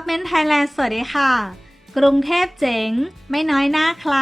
Top Men Thailand สวัสดีค่ะ กรุงเทพเจ๋ง ไม่น้อยหน้าใคร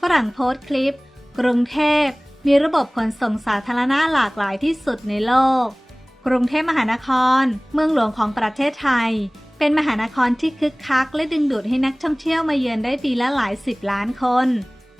ฝรั่งโพสต์คลิป กรุงเทพ มีระบบขนส่งสาธารณะหลากหลายที่สุดในโลก กรุงเทพมหานคร เมืองหลวงของประเทศไทย เป็นมหานครที่คึกคัก และดึงดูดให้นักท่องเที่ยวมาเยือนได้ปีละหลายสิบล้านคน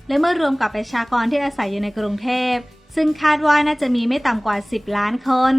และเมื่อรวมกับประชากรที่อาศัยอยู่ในกรุงเทพ ซึ่งคาดว่าน่าจะมีไม่ต่ำกว่า 10 ล้านคน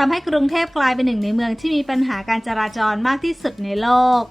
ทำให้กรุงเทพกลายเป็นหนึ่งในเมืองที่มีปัญหาการจราจรมากที่สุดในโลก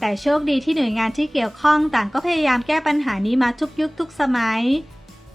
แต่โชคดีที่หน่วยงานที่เกี่ยวข้องต่างก็พยายามแก้ปัญหานี้มาทุกยุคทุกสมัย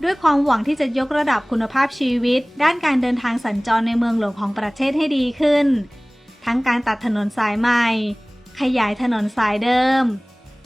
ด้วยความหวังที่จะยกระดับคุณภาพชีวิต ด้านการเดินทางสัญจรในเมืองหลวงของประเทศให้ดีขึ้น ทั้งการตัดถนนสายใหม่ ขยายถนนสายเดิม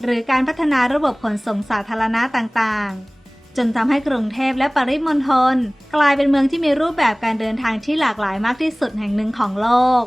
หรือการพัฒนาระบบขนส่งสาธารณะต่างๆ จนทำให้กรุงเทพและปริมณฑลกลายเป็นเมืองที่มีรูปแบบการเดินทางที่หลากหลายมากที่สุดแห่งหนึ่งของโลก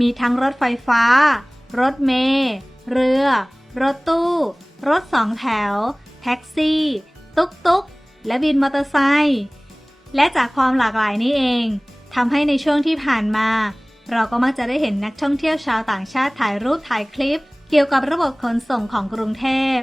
มีทั้งรถไฟฟ้า รถเมล์เรือ รถตู้ รถสองแถว แท็กซี่ ตุ๊กตุ๊กและบินมอเตอร์ไซค์และจากความหลากหลายนี้เองทำให้ในช่วงที่ผ่านมา เราก็มักจะได้เห็นนักท่องเที่ยวชาวต่างชาติถ่ายรูปถ่ายคลิป เกี่ยวกับระบบขนส่งของกรุงเทพ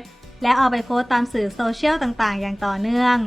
และเอาไปโพสต์ตามสื่อโซเชียลต่างๆ อย่างต่อเนื่อง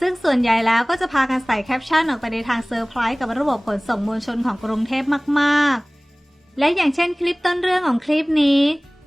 ซึ่งส่วนใหญ่แล้วก็จะพากันใส่แคปชั่นออกไปในทางเซอร์ไพรส์กับระบบขนส่งมวลชนของกรุงเทพมากๆ และอย่างเช่นคลิปต้นเรื่องของคลิปนี้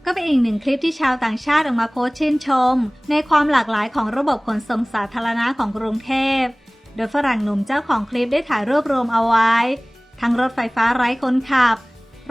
ก็เป็นอีกหนึ่งคลิปที่ชาวต่างชาติออกมาโพสต์ชื่นชม ในความหลากหลายของระบบขนส่งสาธารณะของกรุงเทพ โดยฝรั่งหนุ่มเจ้าของคลิปได้ถ่ายรวบรวมเอาไว้ ทั้งรถไฟฟ้าไร้คนขับ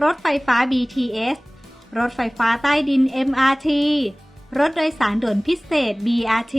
รถไฟฟ้า BTS รถไฟฟ้าใต้ดิน MRT รถโดยสารด่วนพิเศษ BRT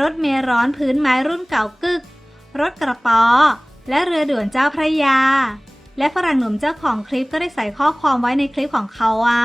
รถเมล์ร้อนพื้นไม้รุ่นเก่ากึก รถกระป๋อ และเรือด่วนเจ้าพระยา และฝรั่งหนุ่มเจ้าของคลิปก็ได้ใส่ข้อความไว้ในคลิปของเขาว่า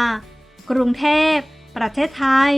กรุงเทพ ประเทศไทย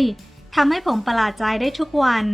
ทำให้ผมประหลาดใจได้ทุกวัน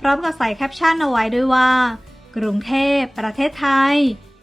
พร้อมกับใส่แคปชั่นเอาไว้ด้วยว่า กรุงเทพ ประเทศไทย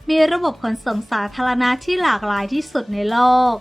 มีระบบขนส่งสาธารณะที่หลากหลายที่สุดในโลก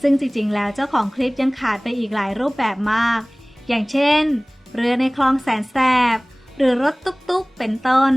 ซึ่งจริงๆ แล้วเจ้าของคลิปยังขาดไปอีกหลายรูปแบบมาก อย่างเช่น เรือในคลองแสนแสบ หรือรถตุ๊กๆ เป็นต้น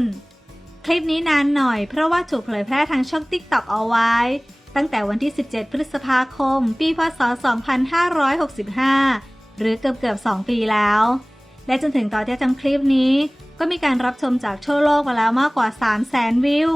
คลิปนี้นานหน่อยเพราะว่าถูกเผยแพร่ทางช่อง TikTok เอาไว้ ตั้งแต่วันที่ 17 พฤษภาคม ปีพศ 2565 หรือเกือบเกือบ2ปีแล้ว และจนถึงตอนที่ทำคลิปนี้ ก็มีการรับชมจากทั่วโลกมาแล้วมากกว่า 3 0 0 0 0 0 วิว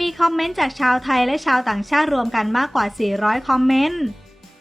มีคอมเมนต์จากชาวไทยและชาวต่างชาติรวมกันมากกว่า 400 คอมเมนต์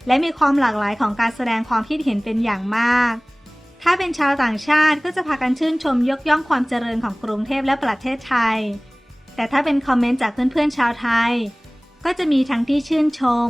และมีความหลากหลายของการแสดงความคิดเห็นเป็นอย่างมาก ถ้าเป็นชาวต่างชาติก็จะพากันชื่นชมยกย่องความเจริญของกรุงเทพและประเทศไทย แต่ถ้าเป็นคอมเมนต์จากเพื่อนๆชาวไทย ก็จะมีทั้งที่ชื่นชม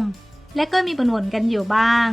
และก็มีบ่นๆกันอยู่บ้าง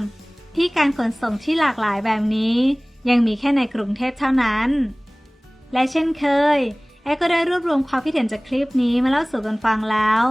ที่การขนส่งที่หลากหลายแบบนี้ ยังมีแค่ในกรุงเทพเท่านั้น และเช่นเคย แอก็ได้รวบรวมความคิดเห็นจากคลิปนี้มาเล่าสู่กันฟังแล้ว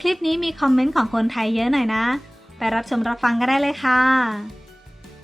คลิปนี้มีคอมเมนต์ของคนไทยเยอะหน่อยนะ ไปรับชมรับฟังกันได้เลยค่ะ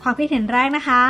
ความคิดเห็นแรกนะคะ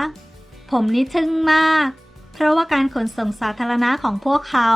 ผมนี่ทึ่งมาก เพราะว่าการขนส่งสาธารณะของพวกเขา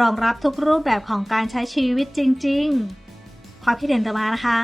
รองรับทุกรูปแบบของการใช้ชีวิตจริง ๆ ความคิดเห็นต่อมานะคะ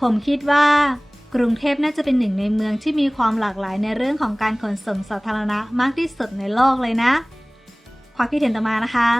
ผมคิดว่ากรุงเทพน่าจะเป็นหนึ่งในเมืองที่มีความหลากหลายในเรื่องของการขนส่งสาธารณะมากที่สุดในโลกเลยนะ ความคิดเห็นต่อมานะคะ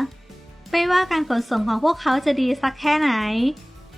ไม่ว่าการขนส่งของพวกเขาจะดีสักแค่ไหน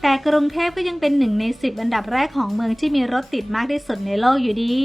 แต่กรุงเทพก็ยังเป็นหนึ่งในสิบอันดับแรกของเมืองที่มีรถติดมากที่สุดในโลกอยู่ดี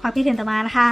ความคิดเห็นต่อมานะคะ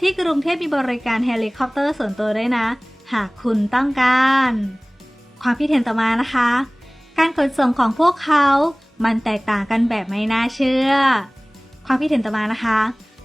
ที่กรุงเทพมีบริการเฮลิคอปเตอร์ส่วนตัวด้วยนะ หากคุณต้องการ ความคิดเห็นต่อมานะคะ การขนส่งของพวกเขา มันแตกต่างกันแบบไม่น่าเชื่อ ความคิดเห็นต่อมานะคะ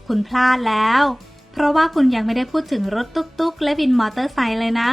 คุณพลาดแล้ว เพราะว่าคุณยังไม่ได้พูดถึงรถตุ๊กๆ และวินมอเตอร์ไซค์เลยนะ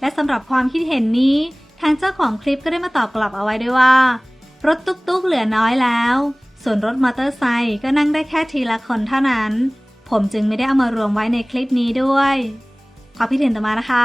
และสำหรับความคิดเห็นนี้ ทางเจ้าของคลิปก็ได้มาตอบกลับเอาไว้ด้วยว่า รถตุ๊กๆ เหลือน้อยแล้ว ส่วนรถมอเตอร์ไซค์ก็นั่งได้แค่ทีละคนเท่านั้น ผมจึงไม่ได้เอามารวมไว้ในคลิปนี้ด้วยความคิดเห็นต่อมานะคะ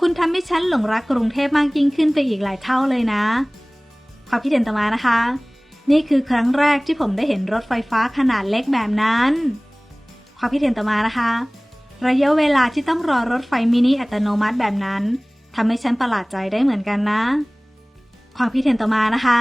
คุณทำให้ฉันหลงรักกรุงเทพมากยิ่งขึ้นไปอีกหลายเท่าเลยนะความคิดเห็นต่อมานะคะ นี่คือครั้งแรกที่ผมได้เห็นรถไฟฟ้าขนาดเล็กแบบนั้น ความคิดเห็นต่อมานะคะ ระยะเวลาที่ต้องรอรถไฟมินิอัตโนมัติแบบนั้นทำให้ฉันประหลาดใจได้เหมือนกันนะ ความคิดเห็นต่อมานะคะ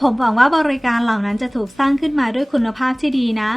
ผมหวังว่าบริการเหล่านั้นจะถูกสร้างขึ้นมาด้วยคุณภาพที่ดีนะ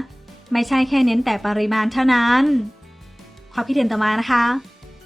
ไม่ใช่แค่เน้นแต่ปริมาณเท่านั้น ความคิดเห็นต่อมานะคะ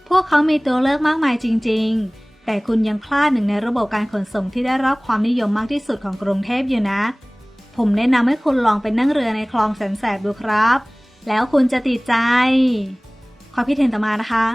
พวกเขามีตัวเลือกมากมายจริง ๆ แต่คุณยังพลาดหนึ่งในระบบการขนส่งที่ได้รับความนิยมมากที่สุดของกรุงเทพอยู่นะ ผมแนะนำให้คุณลองไปนั่งเรือในคลองแสนแสบดูครับ แล้วคุณจะติดใจ ความคิดเห็นต่อมานะคะ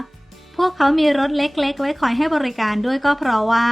พวกเขามีรถเล็ก ๆ ไว้คอยให้บริการด้วยก็เพราะว่า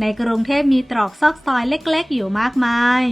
ในกรุงเทพมีตรอกซอกซอยเล็ก ๆ อยู่มากมาย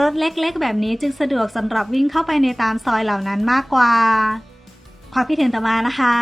รถเล็ก ๆ แบบนี้จึงสะดวกสำหรับวิ่งเข้าไปในตามซอยเหล่านั้นมากกว่า ความคิดเห็นต่อมานะคะ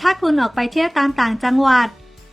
ถ้าคุณออกไปเที่ยวตามต่างจังหวัด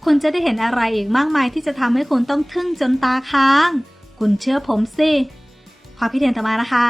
คุณจะได้เห็นอะไรอีกมากมายที่จะทำให้คุณต้องทึ่งจนตาค้าง คุณเชื่อผมสิความคิดเห็นต่อมานะคะ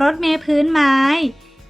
รถเมล์พื้นไม้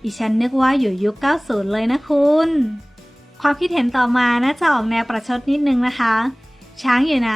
ดิฉันนึกว่าอยู่ยุค 90 เลยนะคุณ ความคิดเห็นต่อมาน่าจะออกแนวประชดนิดนึงนะคะ ช้างอยู่ไหน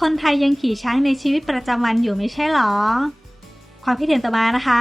คนไทยยังขี่ช้างในชีวิตประจำวันอยู่ไม่ใช่หรอ ความคิดเห็นต่อมานะคะ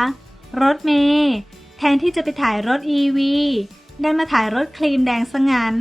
รถเมล์แทนที่จะไปถ่ายรถ EV ดันมาถ่ายรถครีมแดงซะงั้น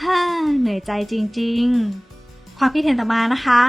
ฮ่าเหนื่อยใจจริงๆ ความคิดเห็นต่อมานะคะ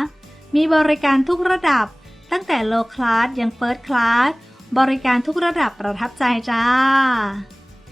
มีบริการทุกระดับตั้งแต่โลคลาสยังเฟิร์สคลาส บริการทุกระดับประทับใจจ้า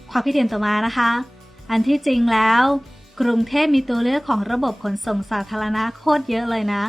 ความคิดเห็นต่อมานะคะ อันที่จริงแล้ว กรุงเทพมีตัวเลือกของระบบขนส่งสาธารณะโคตรเยอะเลยนะ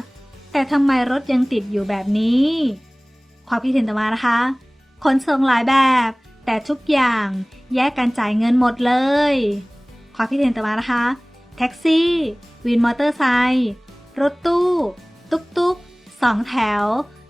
แต่ทำไมรถยังติดอยู่แบบนี้ ความคิดเห็นต่อมานะคะ ขนส่งหลายแบบ แต่ทุกอย่างแยกกันจ่ายเงินหมดเลย ความคิดเห็นต่อมานะคะ แท็กซี่ วินมอเตอร์ไซค์รถตู้ ตุ๊กตุ๊กสองแถว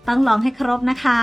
ต้องลองให้ครบนะคะ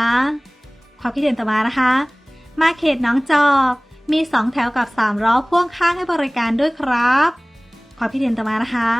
ความคิดเห็นต่อมานะคะ มาเขตหน้องจอกมีสองแถวกับสามล้อพ่วงข้างให้บริการด้วยครับ ความคิดเห็นต่อมานะคะ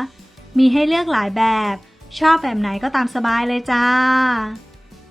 มีให้เลือกหลายแบบ ชอบแบบไหนก็ตามสบายเลยจ้า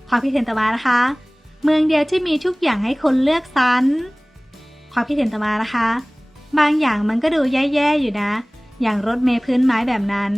ความคิดเห็นต่อมานะคะ เมืองเดียวที่มีทุกอย่างให้คนเลือกสรรความคิดเห็นต่อมานะคะ บางอย่างมันก็ดูแย่ๆอยู่นะ อย่างรถเมล์พื้นไม้แบบนั้น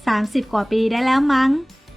30 กว่าปีได้แล้วมั้ง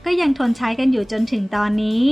ก็ยังทนใช้กันอยู่จนถึงตอนนี้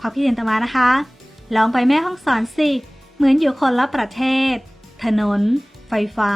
ความคิดเห็นต่อมานะคะ ลองไปแม่ห้องสอนสิ เหมือนอยู่คนละประเทศ ถนน ไฟฟ้า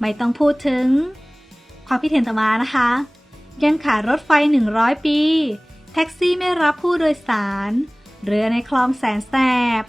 ไม่ต้องพูดถึง ความคิดเห็นต่อมานะคะ ยังขายรถไฟ 100 ปี แท็กซี่ไม่รับผู้โดยสาร เรือในคลองแสนแสบ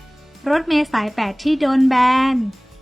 รถเมล์สาย 8 ที่โดนแบน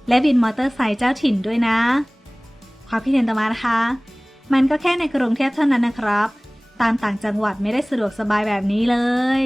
และบินมอเตอร์ไซค์เจ้าถิ่นด้วยนะ ความคิดเห็นต่อมานะคะ มันก็แค่ในกรุงเทพเท่านั้นนะครับ ตามต่างจังหวัดไม่ได้สะดวกสบายแบบนี้เลย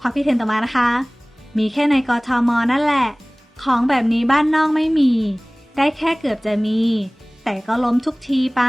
ความคิดเห็นต่อมานะคะ มีแค่ในกทมนั่นแหละ ของแบบนี้บ้านนอกไม่มี ได้แค่เกือบจะมี แต่ก็ล้มทุกทีไป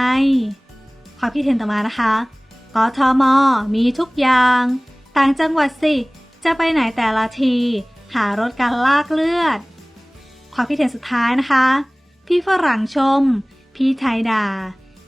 ความคิดเห็นต่อมานะคะ กทมมีทุกอย่าง ต่างจังหวัดสิ จะไปไหนแต่ละที หารถการลากเลือด ความคิดเห็นสุดท้ายนะคะ พี่ฝรั่งชม พี่ไทยดา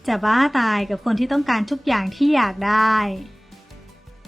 จะบ้าตายกับคนที่ต้องการทุกอย่างที่อยากได้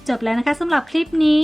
จบแล้วนะคะสำหรับคลิปนี้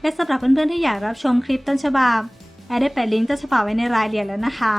และสำหรับเพื่อนๆที่อยากรับชมคลิปต้นฉบับแอดได้แปะลิงก์ต้นฉบับไว้ในรายละเอียดแล้วนะคะ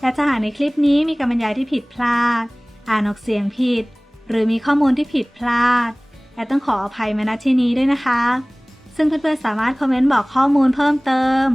และถ้าหากในคลิปนี้มีการบรรยายที่ผิดพลาด อ่านออกเสียงผิด หรือมีข้อมูลที่ผิดพลาดแอดต้องขออภัยมาณที่นี้ด้วยนะคะ ซึ่งเพื่อนๆสามารถคอมเมนต์บอกข้อมูลเพิ่มเติม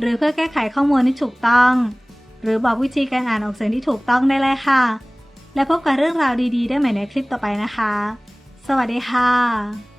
หรือเพื่อแก้ไขข้อมูลที่ถูกต้อง หรือบอกวิธีการอ่านออกเสียงที่ถูกต้องได้เลยค่ะ และพบกับเรื่องราวดีๆ ได้ใหม่ในคลิปต่อไปนะคะ สวัสดีค่ะ